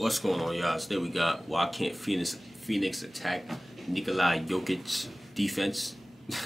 What's going on, y'all? Today we got why can't Phoenix Phoenix attack Nikolai Jokic defense?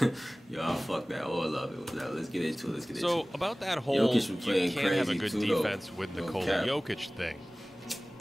y'all, fuck that. All love it. Now, let's get into it. Let's get so into it. So about that whole you can't have a good too, though. defense with No Nikola cap. Jokic thing.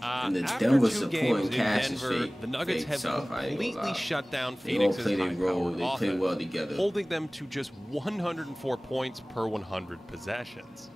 Uh, And the after Denver two supporting games in cast is Denver, fake- the Nuggets fake have I completely shut down They don't play their role. They play well together. holding them to just 104 points per 100 possessions.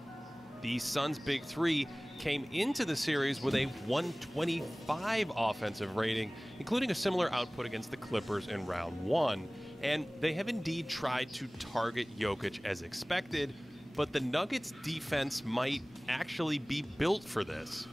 The Suns' big three came into the series with a 125 offensive rating, including a similar output against the Clippers in round one. And they have indeed tried to target Jokic as expected, but the Nuggets' defense might actually be built for this.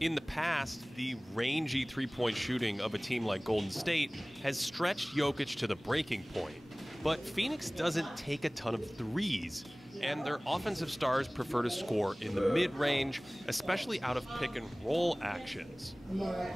In the past, the rangy three point shooting of a team like Golden State has stretched Jokic to the breaking point. But Phoenix doesn't take a ton of threes, and their offensive stars prefer to score in the mid range, especially out of pick and roll actions.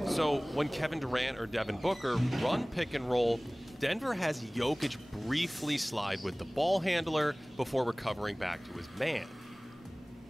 So when Kevin Durant or Devin Booker run pick and roll, Denver has Jokic briefly slide with the ball handler before recovering back to his man.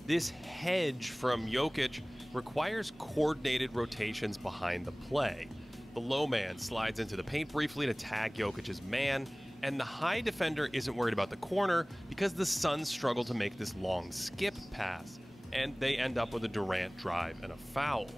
This hedge from Jokic requires coordinated rotations behind the play. The low man slides into the paint briefly to tag Jokic's man, and the high defender isn't worried about the corner because the Suns struggle to make this long skip pass, and they end up with a Durant drive and a foul.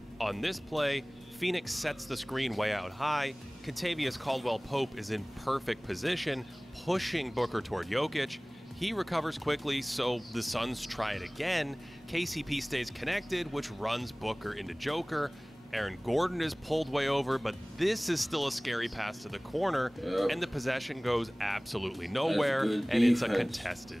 On this play, Phoenix sets the screen way out high. Kentavious Caldwell Pope is in perfect position, pushing Booker toward Jokic. He recovers quickly, so the Suns try it again. KCP stays connected, which runs Booker into Joker. Aaron Gordon is pulled way over, but this is still a scary pass to the corner, Yep. and the possession goes absolutely nowhere, and it's a contested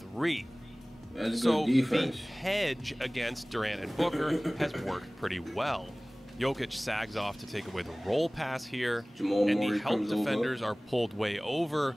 three. That's So the hedge against Durant and Booker has worked pretty well. Jokic sags off to take away the roll pass here, Jamal and the help comes over. defenders are pulled way over,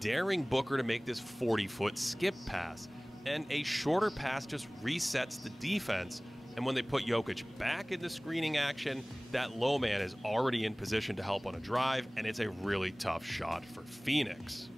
daring Booker to make this 40-foot skip pass. And a shorter pass just resets the defense. And when they put Jokic back into screening action, that low man is already in position to help on a drive, and it's a really tough shot for Phoenix.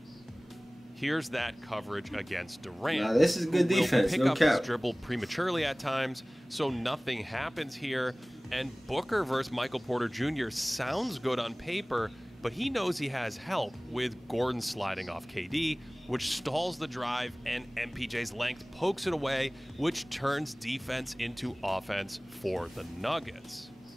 Here's that coverage against Durant. Nah, this is good who will defense, Pick no up his dribble prematurely at times, so nothing happens here. And Booker versus Michael Porter Jr. sounds good on paper, but he knows he has help with Gordon sliding off KD, which stalls the drive, and MPJ's length pokes it away, which turns defense into offense for the Nuggets.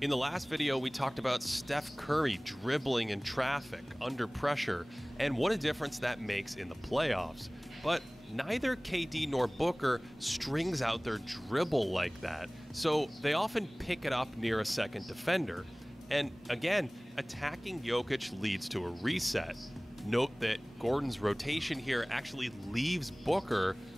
In the last video, we talked about Steph Curry dribbling in traffic under pressure and what a difference that makes in the playoffs. But neither KD nor Booker strings out their dribble like that, so they often pick it up near a second defender. And again, attacking Jokic leads to a reset. Note that Gordon's rotation here actually leaves Booker,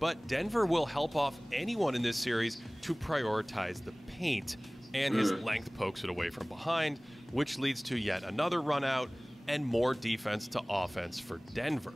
but Denver will help off anyone in this series to prioritize the paint and his length pokes it away from behind, which leads to yet another run out and more defense to offense for Denver.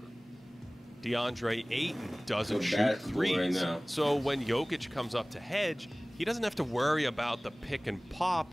DeAndre Ayton doesn't shoot basketball right threes. so when Jokic comes up to hedge, he doesn't have to worry about the pick and pop,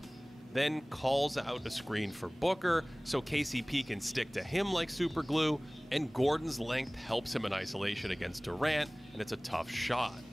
then calls out a screen for Booker so KCP can stick to him like super glue, and Gordon's length helps him in isolation against Durant, and it's a tough shot.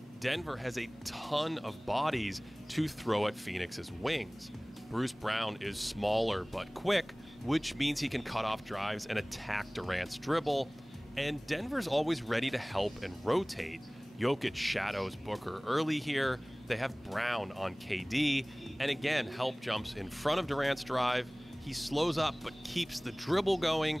Denver has a ton of bodies to throw at Phoenix's wings. Bruce Brown is smaller but quick, which means he can cut off drives and attack Durant's dribble. And Denver's always ready to help and rotate. Jokic shadows Booker early here. They have Brown on KD. And again, help jumps in front of Durant's drive. He slows up but keeps the dribble going,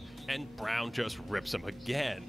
and Brown just rips him again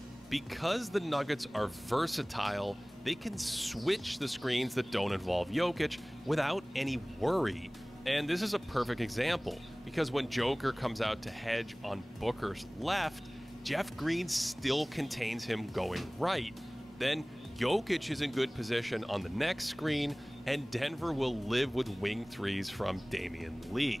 because the Nuggets are versatile, they can switch the screens that don't involve Jokic without any worry. And this is a perfect example because when Joker comes out to hedge on Booker's left, Jeff Green still contains him going right. Then Jokic is in good position on the next screen, and Denver will live with wing threes from Damion Lee.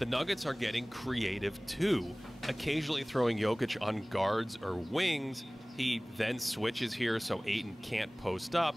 The Nuggets are getting creative too, occasionally throwing Jokic on guards or wings. He then switches here so Ayton can't post up.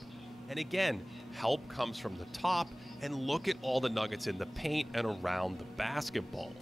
And again, help comes from the top, and look at all the Nuggets in the paint and around the basketball.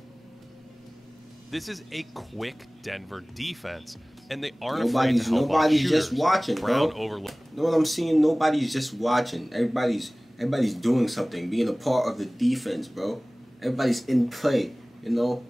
This is a quick Denver defense, and they aren't nobody's afraid to nobody's out just watching, Brown bro. overlooked. You know what I'm seeing? Nobody's just watching. Everybody's everybody's doing something, being a part of the defense, bro. Everybody's in play, you know,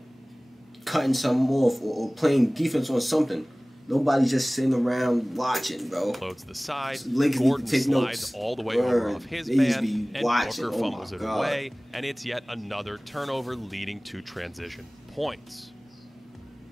cutting something off or, or playing defense on something. Nobody's just sitting around watching, bro. Loads the side. To Gordon take slides notes. all the way over off his They man, and watching. Booker Oh fumbles it away, and it's yet another turnover leading to transition points.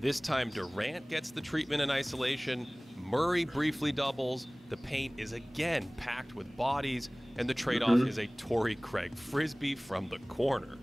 This time Durant gets the treatment in isolation. Murray briefly doubles. The paint is again packed with bodies, and the trade-off Mhm. is a Torrey Craig frisbee from the corner.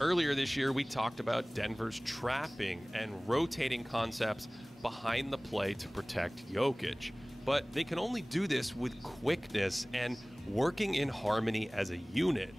Earlier this year, we talked about Denver's trapping and rotating concepts behind the play to protect Jokic. But they can only do this with quickness and working in harmony as a unit.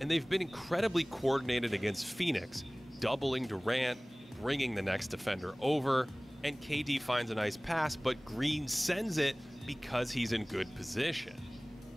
And they've been incredibly coordinated against Phoenix, doubling Durant, bringing the next defender over, and KD finds a nice pass, but Green sends it because he's in good position.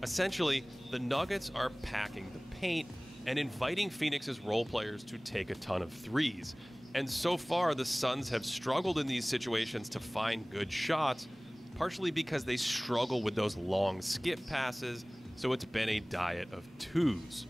Essentially, the Nuggets are packing the paint and inviting Phoenix's role players to take a ton of threes. And so far, the Suns have struggled in these situations to find good shots, partially because they struggle with those long skip passes, so it's been a diet of twos.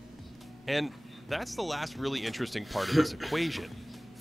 And that's the last really interesting part of this equation.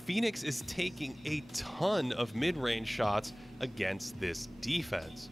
Phoenix is taking a ton of mid range shots against this defense.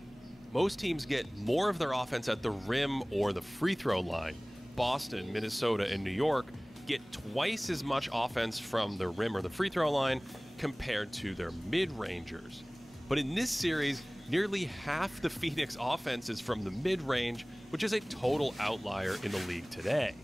Most teams get more of their offense at the rim or the free throw line. Boston, Minnesota, and New York get twice as much offense from the rim or the free throw line compared to their mid rangers. But in this series, nearly half the Phoenix offense is from the mid range, which is a total outlier in the league today.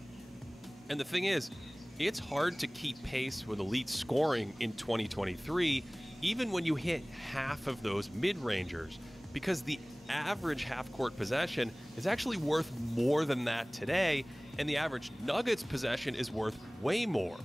And the thing is, it's hard to keep pace with elite scoring in 2023, even when you hit half of those mid rangers, because the average half court possession is actually worth more than that today, and the average Nuggets possession is worth way more.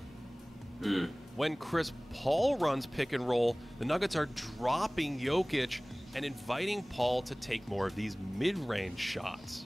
Hmm. When Chris Paul runs pick and roll, the Nuggets are dropping Jokic and inviting Paul to take more of these mid range shots.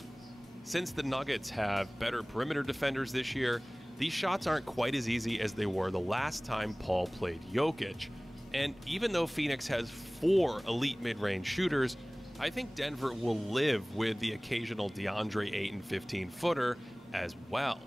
Since the Nuggets have better perimeter defenders this year, these shots aren't quite as easy as they were the last time Paul played Jokic. And even though Phoenix has four elite mid range shooters, I think Denver will live with the occasional DeAndre Ayton 15 footer as well.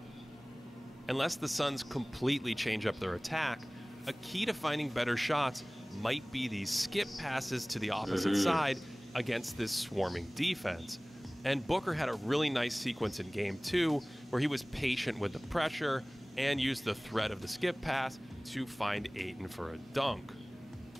Unless the Suns completely change up their attack, a key to finding better shots might be these skip passes to the opposite Mhm. side against this swarming defense. And Booker had a really nice sequence in game two where he was patient with the pressure and used the threat of the skip pass to find Ayton for a dunk.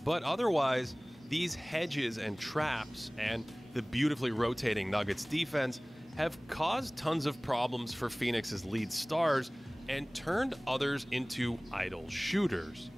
But otherwise, these hedges and traps and the beautifully rotating Nuggets defense have caused tons of problems for Phoenix's lead stars and turned others into idle shooters.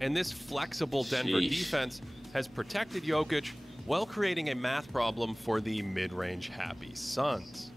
And this flexible Denver Sheesh. defense has protected Jokic while creating a math problem for the mid range happy Suns.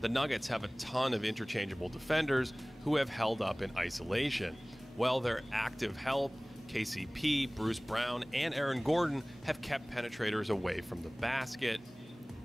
The Nuggets have a ton of interchangeable defenders who have held up in isolation, while their active help, KCP, Bruce Brown, and Aaron Gordon, have kept penetrators away from the basket,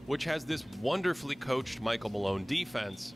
which has this wonderfully coached Michael Malone defense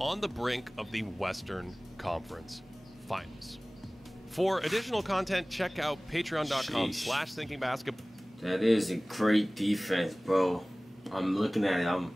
on the brink of the Western Conference Finals. For additional content, check out patreon.com slash thinkingbasketball. That is a great defense, bro. I'm looking at it. I'm.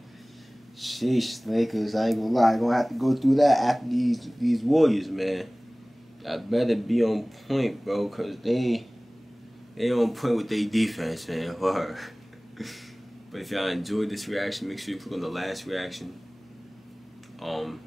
Sheesh, Lakers. I ain't gonna lie. I'm gonna have to go through that after these these Warriors, man. I better be on point, bro, cause they they on point with their defense, man. But if y'all enjoyed this reaction, make sure you click on the last reaction. Um,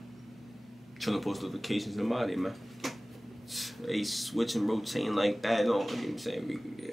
turn on post notifications out of here, man. They switching, rotating like that. No, you know what I'm saying? We, yeah.